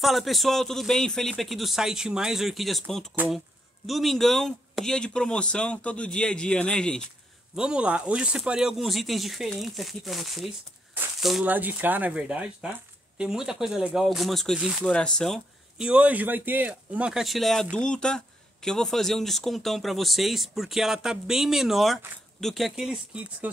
Fala pessoal, tudo bem? Felipe aqui do site maisorquídeas.com Domingão, dia de promoção, todo dia é dia, né gente? Vamos lá, hoje eu separei alguns itens diferentes aqui para vocês Estão do lado de cá, na verdade, tá? Tem muita coisa legal, algumas coisas de floração E hoje vai ter uma catileia adulta que eu vou fazer um descontão para vocês Porque ela tá bem menor do que aqueles kits que eu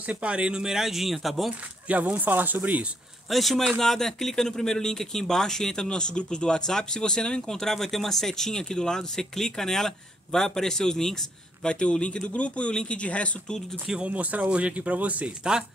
separei numeradinho, tá bom? Já vamos falar sobre isso Antes de mais nada, clica no primeiro link aqui embaixo e entra nos nossos grupos do WhatsApp. Se você não encontrar, vai ter uma setinha aqui do lado, você clica nela, vai aparecer os links. Vai ter o link do grupo e o link de resto tudo do que eu vou mostrar hoje aqui para vocês, tá?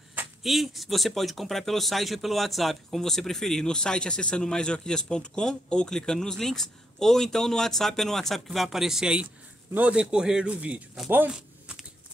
E você pode comprar pelo site ou pelo WhatsApp, como você preferir. No site acessando maisorquídeas.com ou clicando nos links, ou então no WhatsApp, é no WhatsApp que vai aparecer aí no decorrer do vídeo, tá bom?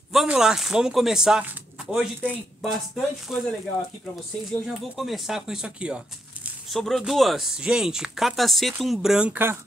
Vamos lá, vamos começar Hoje tem bastante coisa legal aqui para vocês e eu já vou começar com isso aqui, ó. Sobrou duas, gente, catacetum branca.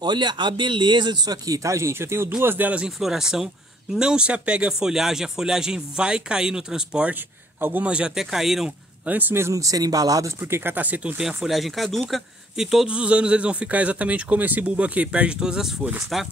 Olha a beleza disso aqui, tá, gente? Eu tenho duas delas em floração. Não se apega à folhagem, a folhagem vai cair no transporte. Algumas já até caíram antes mesmo de serem embaladas, porque catacetum tem a folhagem caduca e todos os anos eles vão ficar exatamente como esse bulbo aqui, perde todas as folhas, tá?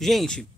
Gente,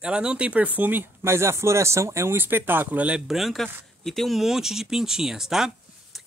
ela não tem perfume, mas a floração é um espetáculo. Ela é branca e tem um monte de pintinhas, tá?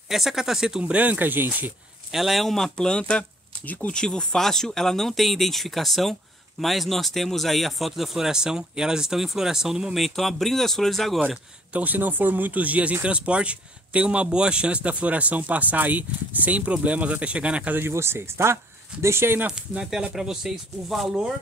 Essa catacetum branca, gente, ela é uma planta de cultivo fácil. Ela não tem identificação, mas nós temos aí a foto da floração e elas estão em floração no momento. Estão abrindo as flores agora. Então, se não for muitos dias em transporte, tem uma boa chance da floração passar aí sem problemas até chegar na casa de vocês, tá? Deixei aí na, na tela para vocês o valor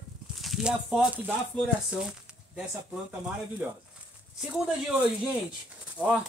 e a foto da floração dessa planta maravilhosa. Segunda de hoje, gente, ó,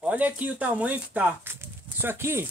olha aqui o tamanho que tá. Isso aqui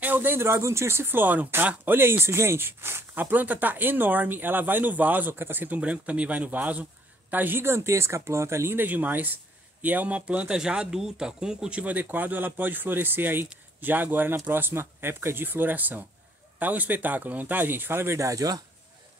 é o Dendrobium tirsiflorum, tá? Olha isso, gente. A planta tá enorme, ela vai no vaso, o catacetum branco também vai no vaso. Tá gigantesca a planta, linda demais. E é uma planta já adulta, com o cultivo adequado ela pode florescer aí já agora na próxima época de floração. Tá um espetáculo, não tá, gente? Fala a verdade, ó.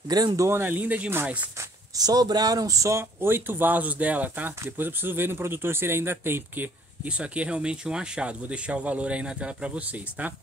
Grandona, linda demais. Sobraram só oito vasos dela, tá? Depois eu preciso ver no produtor se ele ainda tem, porque isso aqui é realmente um achado. Vou deixar o valor aí na tela para vocês, tá?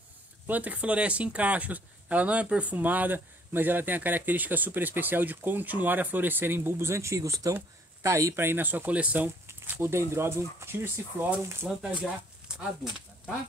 Planta que floresce em cachos, ela não é perfumada, mas ela tem a característica super especial de continuar a florescer em bulbos antigos. Então, tá aí para ir na sua coleção o Dendrobium tirsiflorum, planta já adulta, tá?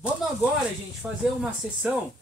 Vamos agora, gente, fazer uma sessão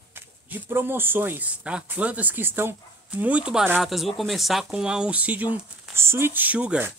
de promoções, tá? Plantas que estão muito baratas. Vou começar com a Oncidium Sweet Sugar.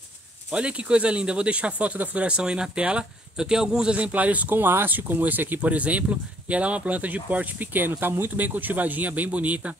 Olha que coisa linda, vou deixar a foto da floração aí na tela. Eu tenho alguns exemplares com haste, como esse aqui, por exemplo, e ela é uma planta de porte pequeno, tá muito bem cultivadinha, bem bonita.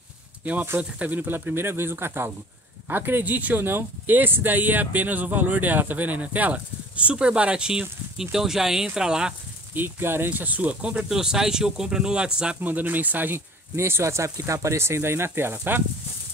E é uma planta que está vindo pela primeira vez no catálogo. Acredite ou não, esse daí é apenas o valor dela, tá vendo aí na tela? Super baratinho, então já entra lá e garante a sua. Compra pelo site ou compra no WhatsApp, mandando mensagem nesse WhatsApp que está aparecendo aí na tela, tá?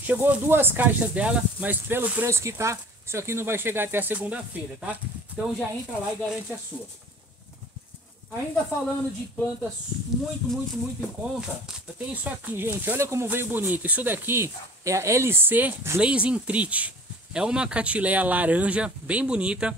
Chegou duas caixas dela, mas pelo preço que tá, isso aqui não vai chegar até segunda-feira, tá? Então já entra lá e garante a sua. Ainda falando de plantas muito, muito, muito em conta, eu tenho isso aqui, gente. Olha como veio bonito. Isso daqui é a LC Blazing Treat. É uma catileia laranja, bem bonita.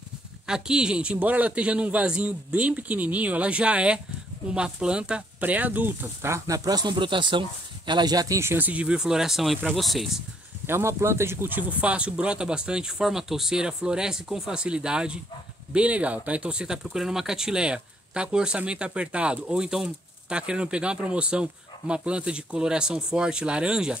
Aqui, gente, embora ela esteja num vasinho bem pequenininho, ela já é uma planta pré-adulta, tá? Na próxima brotação ela já tem chance de vir floração aí para vocês. É uma planta de cultivo fácil, brota bastante, forma touceira, floresce com facilidade, bem legal, tá? Então você está procurando uma catileia, tá com o orçamento apertado, ou então tá querendo pegar uma promoção, uma planta de coloração forte, laranja,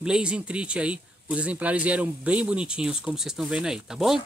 Blazing Treat aí, os exemplares eram bem bonitinhos, como vocês estão vendo aí, tá bom?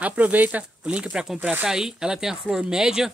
Aproveita, o link para comprar tá aí, ela tem a flor média,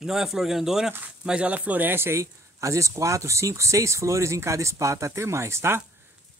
não é flor grandona, mas ela floresce aí às vezes 4, 5, 6 flores em cada espata, até mais, tá?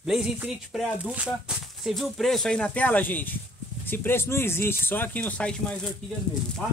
Blazing Treat pré-adulta, você viu o preço aí na tela, gente? Esse preço não existe, só aqui no site Mais Orquídeas mesmo, tá?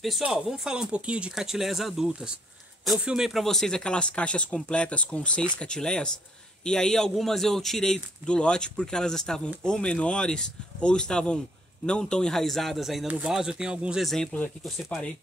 Pessoal, vamos falar um pouquinho de catileias adultas. Eu filmei para vocês aquelas caixas completas com seis catileias, e aí algumas eu tirei do lote porque elas estavam ou menores, ou estavam não tão enraizadas ainda no vaso. Eu tenho alguns exemplos aqui que eu separei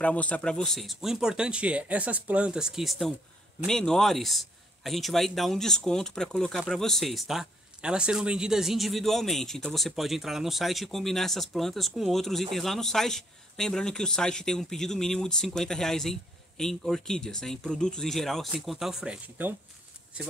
para mostrar para vocês. O importante é, essas plantas que estão menores, a gente vai dar um desconto para colocar para vocês, tá? Elas serão vendidas individualmente, então você pode entrar lá no site e combinar essas plantas com outros itens lá no site. Lembrando que o site tem um pedido mínimo de 50 reais em, em orquídeas, né, em produtos em geral, sem contar o frete. Então,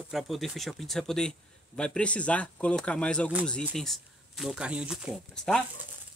para poder fechar o pedido, você vai poder, vai precisar colocar mais alguns itens no carrinho de compras, tá?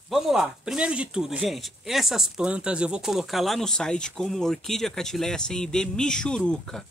Vamos lá. Primeiro de tudo, gente, essas plantas eu vou colocar lá no site como Orquídea Catileia sem ID Michuruca.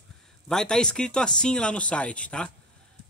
Vai estar tá escrito assim lá no site, tá?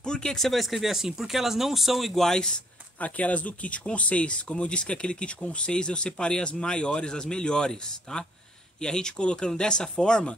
Por que, que você vai escrever assim? Porque elas não são iguais àquelas do kit com 6. Como eu disse que aquele kit com 6 eu separei as maiores, as melhores, tá? E a gente colocando dessa forma,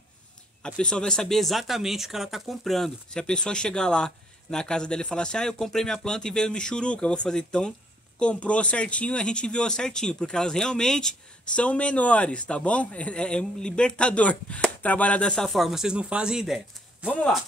a pessoa vai saber exatamente o que ela está comprando. Se a pessoa chegar lá na casa dela e falar assim, ah, eu comprei minha planta e veio michuruca, eu vou fazer, então comprou certinho, a gente enviou certinho, porque elas realmente são menores, tá bom? É, é, é libertador trabalhar dessa forma, vocês não fazem ideia. Vamos lá.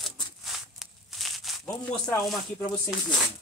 Vamos mostrar uma aqui para vocês verem.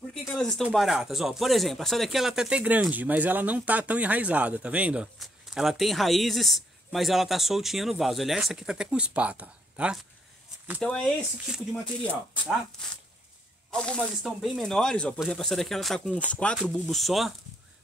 Por que, que elas estão baratas? Ó, por exemplo, essa daqui ela até grande, mas ela não tá tão enraizada, tá vendo? Ela tem raízes, mas ela tá soltinha no vaso. Aliás, essa aqui tá até com espata, tá? Então é esse tipo de material, tá? Algumas estão bem menores, ó. Por exemplo, essa daqui ela tá com uns quatro bulbos só.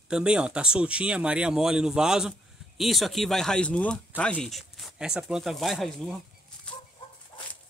Também, ó, tá soltinha, maria mole no vaso. Isso aqui vai raiz nua, tá, gente? Essa planta vai raiz nua.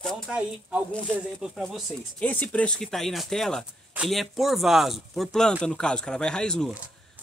Então tá aí alguns exemplos para vocês. Esse preço que tá aí na tela, ele é por vaso, por planta no caso, que ela vai raiz nua.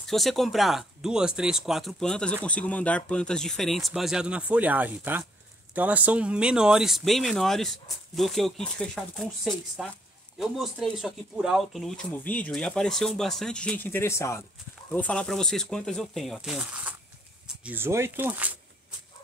Se você comprar duas, três, quatro plantas, eu consigo mandar plantas diferentes baseado na folhagem, tá? Então elas são menores, bem menores do que o kit fechado com seis, tá? Eu mostrei isso aqui por alto no último vídeo e apareceu bastante gente interessada. Eu vou falar para vocês quantas eu tenho. Ó. Tenho 18,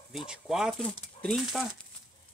24, 30.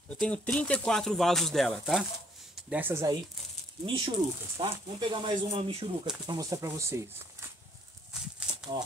Eu tenho 34 vasos dela, tá? Dessas aí, michurucas, tá? Vamos pegar mais uma michuruca aqui para mostrar para vocês. Ó.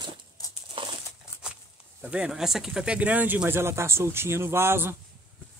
Tá vendo? Essa aqui tá até grande, mas ela tá soltinha no vaso,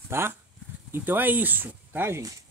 tá? Então é isso, tá, gente?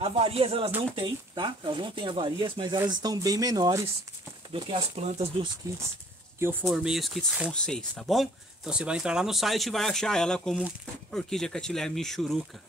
Avarias elas não têm, tá? Elas não têm avarias, mas elas estão bem menores do que as plantas dos kits que eu formei os kits com 6, tá bom? Então você vai entrar lá no site e vai achar ela como Orquídea Catilé Michuruca,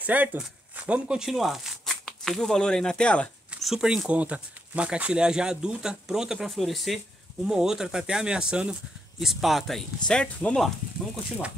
certo? Vamos continuar. Você viu o valor aí na tela? Super em conta. Uma catilé já adulta, pronta para florescer uma ou outra está até ameaçando espata aí, certo? Vamos lá, vamos continuar.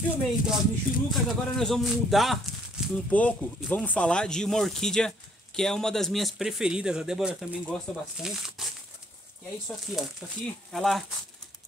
Filmei então as michurucas, agora nós vamos mudar um pouco e vamos falar de uma orquídea que é uma das minhas preferidas, a Débora também gosta bastante. E é isso aqui, ó. Isso aqui, ela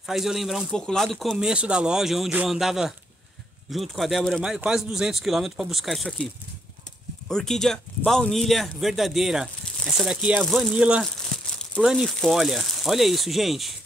faz eu lembrar um pouco lá do começo da loja, onde eu andava junto com a Débora mais, quase 200 km para buscar isso aqui. Orquídea baunilha verdadeira. Essa daqui é a Vanilla planifolia. Olha isso, gente.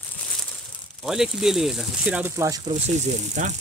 Olha que beleza. Vou tirar do plástico para vocês verem, tá?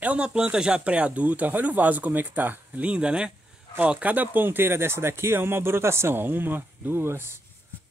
É uma planta já pré-adulta. Olha o vaso como é que tá. Linda, né? Ó, cada ponteira dessa daqui é uma brotação. Ó. Uma, duas,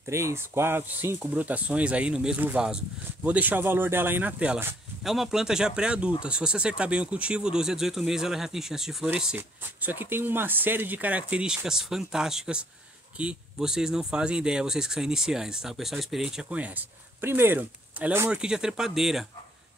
três, quatro, cinco brotações aí no mesmo vaso. Vou deixar o valor dela aí na tela. É uma planta já pré-adulta. Se você acertar bem o cultivo, 12 a 18 meses ela já tem chance de florescer. Isso aqui tem uma série de características fantásticas que vocês não fazem ideia, vocês que são iniciantes, tá? O pessoal experiente já conhece. Primeiro, ela é uma orquídea trepadeira.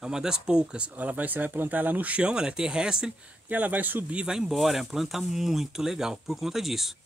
É uma das poucas. Ela vai, você vai plantar ela no chão, ela é terrestre e ela vai subir e vai embora. É uma planta muito legal por conta disso.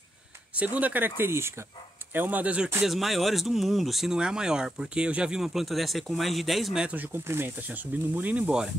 Segunda característica, é uma das orquídeas maiores do mundo, se não é a maior, porque eu já vi uma planta dessa com mais de 10 metros de comprimento, assim, subindo no muro e indo embora,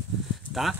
tá?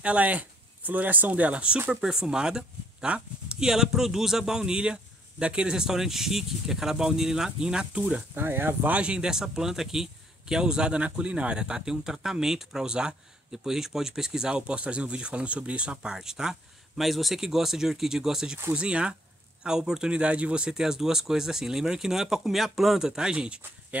Ela é, floração dela super perfumada, tá? E ela produz a baunilha daqueles restaurantes chique, que é aquela baunilha in natura, tá? É a vagem dessa planta aqui que é usada na culinária, tá? Tem um tratamento para usar, depois a gente pode pesquisar, ou posso trazer um vídeo falando sobre isso à parte, tá? Mas você que gosta de orquídea e gosta de cozinhar, a oportunidade de você ter as duas coisas assim. Lembrando que não é para comer a planta, tá, gente? É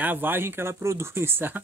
a vagem que ela produz, tá?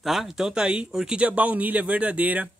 tá? Então tá aí, orquídea baunilha verdadeira.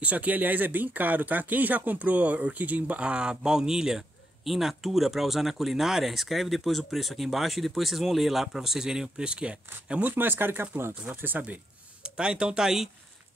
Isso aqui, aliás, é bem caro, tá? Quem já comprou orquídea a baunilha in natura para usar na culinária, escreve depois o preço aqui embaixo e depois vocês vão ler lá para vocês verem o preço que é. É muito mais caro que a planta, para vocês saberem. Tá? Então tá aí,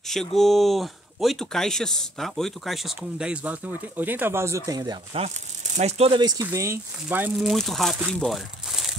chegou 8 caixas, tá? 8 caixas com 10 vasos, tem 80, 80 vasos eu tenho dela, tá? Mas toda vez que vem, vai muito rápido embora,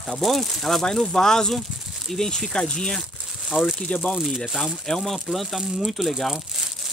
tá bom? Ela vai no vaso, identificadinha a orquídea baunilha, tá? É uma planta muito legal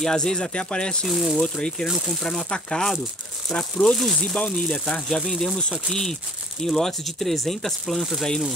e às vezes até aparece um ou outro aí querendo comprar no atacado para produzir baunilha, tá? Já vendemos isso aqui em, em, lotes de 300 plantas aí no,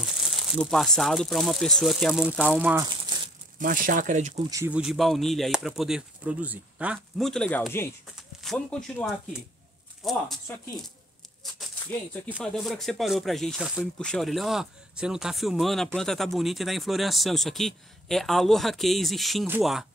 no passado para uma pessoa que ia montar uma, uma chácara de cultivo de baunilha aí para poder produzir, tá? Muito legal, gente. Vamos continuar aqui. Ó, isso aqui. Gente, isso aqui foi a Débora que separou pra gente. Ela foi me puxar a orelha. Ó, você não tá filmando, a planta tá bonita e tá em floração. Isso aqui é Aloha Case Xinhua.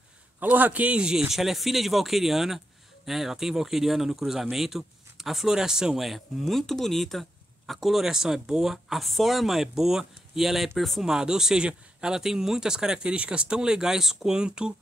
Aloha Case, gente, ela é filha de Valqueriana. Né? Ela tem Valqueriana no cruzamento. A floração é muito bonita. A coloração é boa. A forma é boa. E ela é perfumada. Ou seja, ela tem muitas características tão legais quanto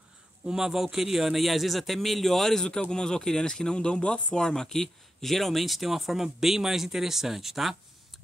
uma valqueriana e às vezes até melhores do que algumas valquerianas que não dão boa forma aqui. Geralmente tem uma forma bem mais interessante, tá?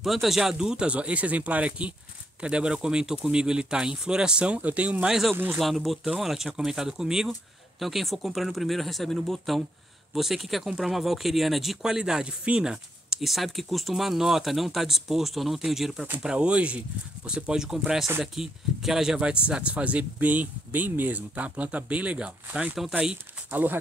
Plantas já adultas, ó, esse exemplar aqui que a Débora comentou comigo, ele está em floração. Eu tenho mais alguns lá no botão, ela tinha comentado comigo. Então quem for comprando primeiro recebe no botão. Você que quer comprar uma valqueriana de qualidade fina, e sabe que custa uma nota, não está disposto ou não tem o dinheiro para comprar hoje, você pode comprar essa daqui que ela já vai te satisfazer bem, bem mesmo, tá? Planta bem legal, tá? Então tá aí a Aloha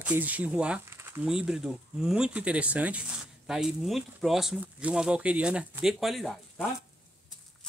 Case Xinhua, um híbrido muito interessante, tá aí muito próximo de uma valqueriana de qualidade, tá?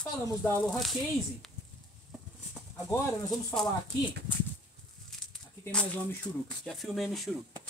Falamos da Aloha Case. Agora nós vamos falar aqui. Aqui tem mais uma Michuruca. Já filmei a Michuruca.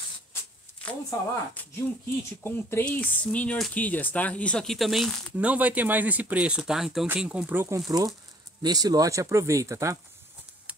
Vamos falar de um kit com três mini orquídeas, tá? Isso aqui também não vai ter mais nesse preço, tá? Então quem comprou, comprou nesse lote, aproveita, tá?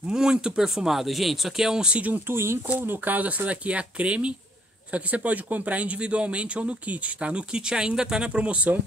Muito perfumado, gente. Isso aqui é um Sidium Twinkle, no caso essa daqui é a creme. Isso aqui você pode comprar individualmente ou no kit, tá? No kit ainda tá na promoção.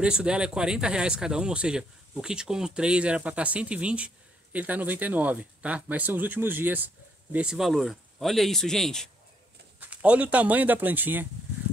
Preço dela é 40 reais cada um, ou seja, o kit com três era para estar tá 120, ele tá 99, tá? Mas são os últimos dias desse valor. Olha isso, gente. Olha o tamanho da plantinha.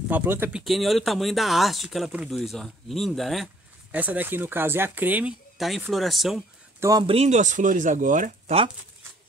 Uma planta pequena e olha o tamanho da haste que ela produz, ó. Linda, né? Essa daqui no caso é a creme, tá em floração. Estão abrindo as flores agora, tá?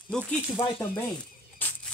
No kit vai também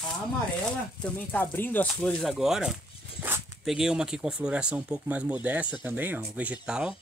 a amarela, também tá abrindo as flores agora, ó. Peguei uma aqui com a floração um pouco mais modesta também, ó, vegetal.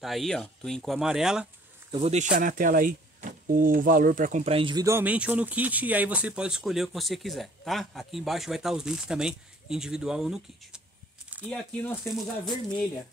Tá aí, ó, com amarela. Eu vou deixar na tela aí o valor para comprar individualmente ou no kit e aí você pode escolher o que você quiser, tá? Aqui embaixo vai estar os links também individual ou no kit. E aqui nós temos a vermelha.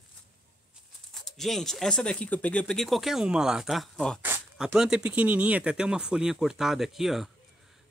Gente, essa daqui que eu peguei, eu peguei qualquer uma lá, tá? Ó, a planta é pequenininha, tem até uma folhinha cortada aqui, ó.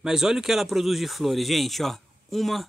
Mas olha o que ela produz de flores, gente, ó. Uma,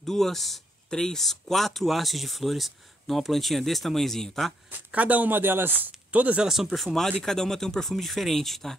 duas, três, quatro hastes de flores numa plantinha desse tamanhozinho, tá? Cada uma delas, todas elas são perfumadas e cada uma tem um perfume diferente, tá?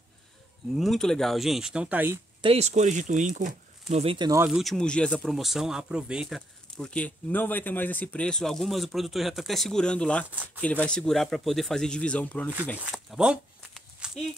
Muito legal, gente. Então tá aí, três cores de Twinkle, 99, últimos dias da promoção, aproveita, porque não vai ter mais esse preço. Algumas o produtor já está até segurando lá, que ele vai segurar para poder fazer divisão pro ano que vem, tá bom? E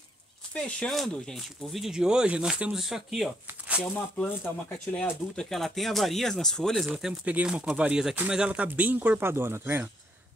fechando, gente, o vídeo de hoje, nós temos isso aqui, ó, que é uma planta, uma catileia adulta, que ela tem avarias nas folhas, eu até peguei uma com avarias aqui, mas ela tá bem encorpadona, tá vendo?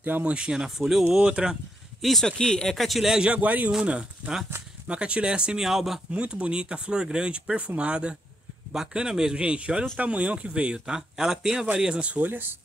Tem uma manchinha na folha ou outra. Isso aqui é catileia jaguariúna, tá? Uma catileia semi-alba, muito bonita, flor grande, perfumada. Bacana mesmo, gente. Olha o tamanhão que veio, tá? Ela tem avarias nas folhas,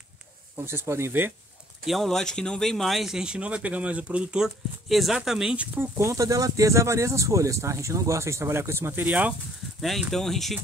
como vocês podem ver. E é um lote que não vem mais, a gente não vai pegar mais o produtor, exatamente por conta dela ter as avarias nas folhas, tá? A gente não gosta de trabalhar com esse material, né? Então a gente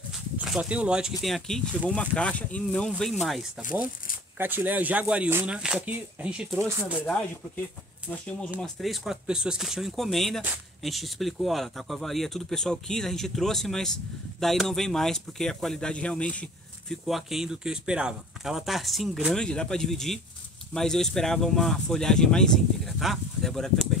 só tem o lote que tem aqui, chegou uma caixa e não vem mais, tá bom? Catileia jaguariúna, isso aqui a gente trouxe na verdade, porque nós tínhamos umas 3, 4 pessoas que tinham encomenda. A gente explicou, olha, tá com avaria, tudo o pessoal quis, a gente trouxe, mas daí não vem mais, porque a qualidade realmente ficou aquém do que eu esperava. Ela tá assim grande, dá para dividir, mas eu esperava uma folhagem mais íntegra, tá? A Débora também.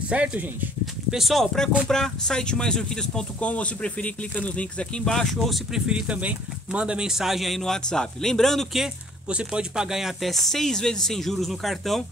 Certo, gente? Pessoal, para comprar, site maisorquídeas.com ou se preferir, clica nos links aqui embaixo ou se preferir também, manda mensagem aí no WhatsApp. Lembrando que você pode pagar em até 6 vezes sem juros no cartão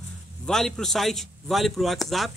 vale para o site, vale para o WhatsApp,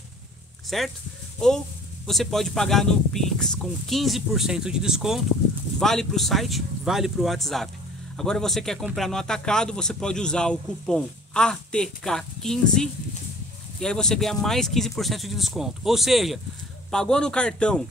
certo? Ou você pode pagar no Pix com 15% de desconto, vale para o site, vale para o WhatsApp. Agora você quer comprar no atacado, você pode usar o cupom ATK15 e aí você ganha mais 15% de desconto. Ou seja, pagou no cartão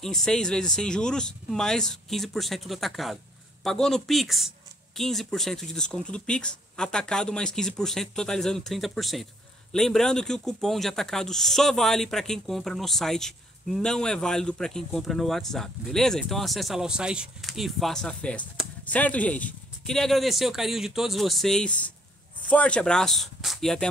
em 6 vezes sem juros, mais 15% do atacado. Pagou no Pix, 15% de desconto do Pix, atacado mais 15%, totalizando 30%. Lembrando que o cupom de atacado só vale para quem compra no site, não é válido para quem compra no WhatsApp, beleza? Então acessa lá o site e faça a festa. Certo, gente? Queria agradecer o carinho de todos vocês. Forte abraço e até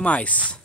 mais.